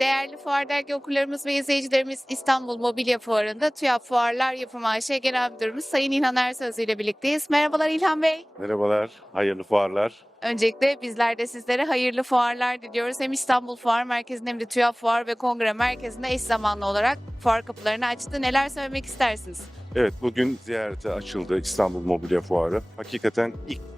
Değerli Fuar Dergi okurlarımız ve izleyicilerimiz İstanbul Mobilya Fuarı'nda TÜYAP Fuarlar Yapım AŞ Genel Müdürümüz Sayın İlhan Ersöz ile birlikteyiz. Merhabalar İlhan Bey. Merhabalar, hayırlı fuarlar. Öncelikle bizler de sizlere hayırlı fuarlar diliyoruz. Hem İstanbul Fuar Merkezi'nde hem de TÜYAP Fuar ve Kongre Merkezi'nde eş zamanlı olarak fuar kapılarını açtı. Neler söylemek istersiniz? Evet, bugün ziyarete açıldı İstanbul Mobilya Fuarı. Hakikaten ilk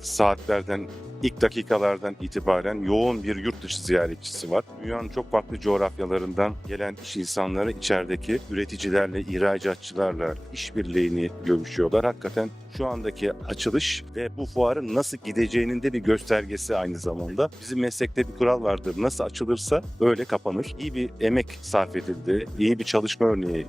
saatlerden, ilk dakikalardan itibaren yoğun bir yurt dışı ziyaretçisi var. Dünyanın çok farklı coğrafyalarından gelen iş insanları içerideki üreticilerle, ihracatçılarla işbirliğini görüşüyorlar. Hakikaten şu andaki açılış ve bu fuarın nasıl gideceğinin de bir göstergesi aynı zamanda. Bizim meslekte bir kural vardır. Nasıl açılırsa öyle kapanır. İyi bir emek sarf edildi. iyi bir çalışma örneği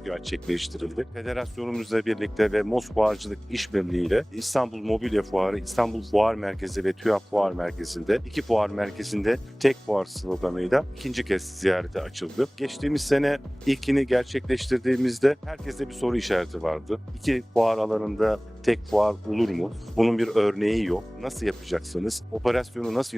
gerçekleştirildi. Federasyonumuzla birlikte ve Mosfuarcılık işbirliğiyle İstanbul Mobilya Fuarı, İstanbul Fuar Merkezi ve TÜYAP Fuar Merkezi'nde iki fuar merkezinde tek fuar sloganıyla ikinci kez ziyarete açıldı. Geçtiğimiz sene ilkini gerçekleştirdiğimizde herkeste bir soru işareti vardı. İki fuar alanında tek fuar olur mu? Bunun bir örneği yok. Nasıl yapacaksınız? Operasyonu nasıl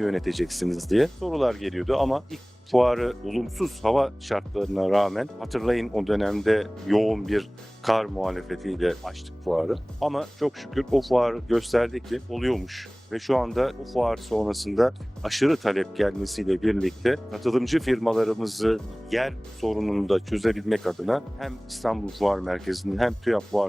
yöneteceksiniz diye sorular geliyordu ama ilk fuarı olumsuz hava şartlarına rağmen hatırlayın o dönemde yoğun bir kar muhalefetiyle açtık fuarı. Ama çok şükür o fuar gösterdi ki oluyormuş. Ve şu anda bu fuar sonrasında aşırı talep gelmesiyle birlikte katılımcı firmalarımızı yer sorununu da çözebilmek adına hem İstanbul Fuar Merkezi'nde hem TÜYAP Fuar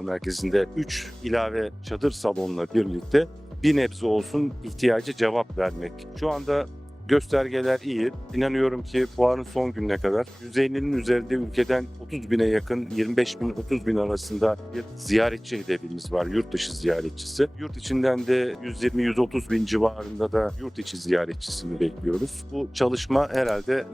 Merkezi'nde 3 ilave çadır salonla birlikte bir nebze olsun ihtiyacı cevap vermek. Şu anda göstergeler iyi. İnanıyorum ki fuarın son gününe kadar 150'nin üzerinde ülkeden 30 bine yakın 25 bin 30 bin arasında bir ziyaretçi hedefimiz var. Yurt dışı ziyaretçisi. Yurt içinden de 120-130 bin civarında da yurt içi ziyaretçisini bekliyoruz. Bu çalışma herhalde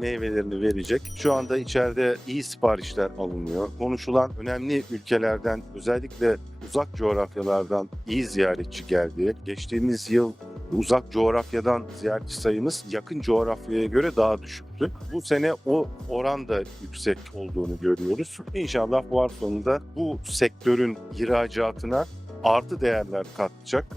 meyvelerini verecek. Şu anda içeride iyi siparişler alınıyor. Konuşulan önemli ülkelerden özellikle uzak coğrafyalardan iyi ziyaretçi geldi. Geçtiğimiz yıl uzak coğrafyadan ziyaretçi sayımız yakın coğrafyaya göre daha düşüktü. Bu sene o oran da yüksek olduğunu görüyoruz. İnşallah fuar sonunda bu sektörün ihracatına artı değerler katacak.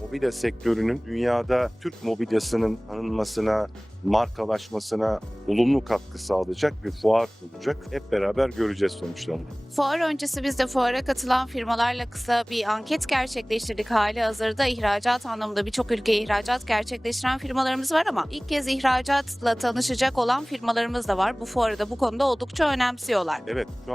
Mobilya sektörünün dünyada Türk mobilyasının tanınmasına, markalaşmasına olumlu katkı sağlayacak bir fuar olacak. Hep beraber göreceğiz sonuçlarını. Fuar öncesi biz de fuara katılan firmalarla kısa bir anket gerçekleştirdik. Hali hazırda ihracat anlamında birçok ülkeye ihracat gerçekleştiren firmalarımız var ama ilk kez ihracatla tanışacak olan firmalarımız da var. Bu fuarı da bu konuda oldukça önemsiyorlar. Evet, şu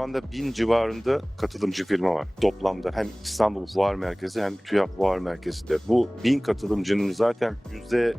anda bin civarında katılımcı firma var toplamda. Hem İstanbul Fuar Merkezi hem TÜYAP Fuar Merkezi'nde. Bu bin katılımcının zaten %10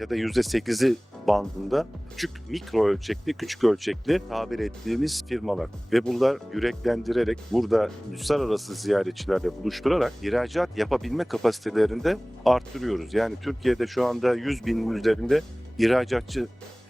ya da %8'i bandında küçük mikro ölçekli, küçük ölçekli tabir ettiğimiz firmalar. Ve bunlar yüreklendirerek burada uluslararası ziyaretçilerle buluşturarak ihracat yapabilme kapasitelerini de arttırıyoruz. Yani Türkiye'de şu anda 100 binin üzerinde ihracatçı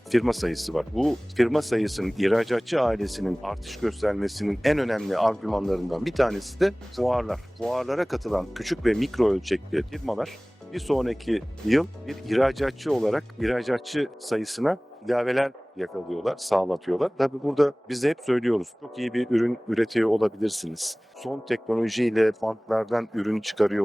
firma sayısı var. Bu firma sayısının ihracatçı ailesinin artış göstermesinin en önemli argümanlarından bir tanesi de fuarlar. Fuarlara katılan küçük ve mikro ölçekli firmalar bir sonraki yıl bir ihracatçı olarak ihracatçı sayısına ilaveler yakalıyorlar, sağlatıyorlar. Tabii burada biz de hep söylüyoruz. Çok iyi bir ürün üretiyor olabilirsiniz. Son teknolojiyle bantlardan ürün çıkarıyor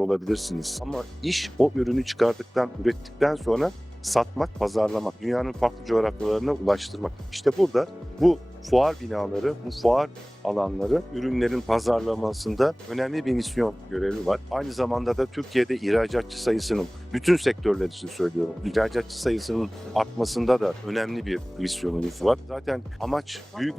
olabilirsiniz. Ama iş o ürünü çıkardıktan, ürettikten sonra satmak, pazarlamak, dünyanın farklı coğrafyalarına ulaştırmak. İşte burada bu fuar binaları, bu fuar alanları ürünlerin pazarlamasında önemli bir misyon görevi var. Aynı zamanda da Türkiye'de ihracatçı sayısının, bütün sektörler için söylüyorum, ihracatçı sayısının artmasında da önemli bir misyonumuz var. Zaten amaç büyük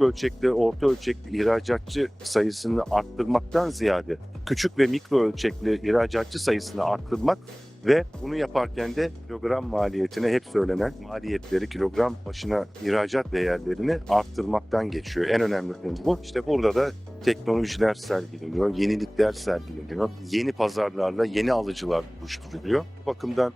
ölçekli, orta ölçekli ihracatçı sayısını arttırmaktan ziyade küçük ve mikro ölçekli ihracatçı sayısını arttırmak ve bunu yaparken de kilogram maliyetine hep söylenen maliyetleri kilogram başına ihracat değerlerini arttırmaktan geçiyor. En önemli konu bu. İşte burada da teknolojiler sergileniyor, yenilikler sergileniyor, yeni pazarlarla yeni alıcılar oluşturuluyor. Bu bakımdan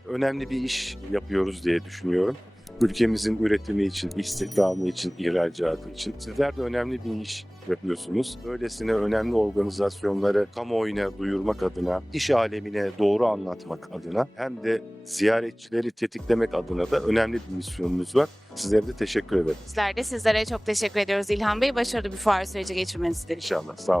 önemli bir iş yapıyoruz diye düşünüyorum. Ülkemizin üretimi için, istihdamı için, ihracatı için. Sizler de önemli bir iş yapıyorsunuz. Böylesine önemli organizasyonları kamuoyuna duyurmak adına, iş alemine doğru anlatmak adına hem de ziyaretçileri tetiklemek adına da önemli bir misyonunuz var. Sizlere de teşekkür ederim. Bizler de sizlere çok teşekkür ediyoruz İlhan Bey. Başarılı bir fuar süreci geçirmenizi dileriz. İnşallah. Sağ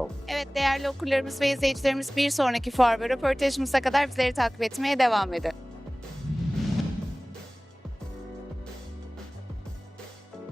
olun. Evet değerli okurlarımız ve izleyicilerimiz bir sonraki fuar ve röportajımıza kadar bizleri takip etmeye devam edin.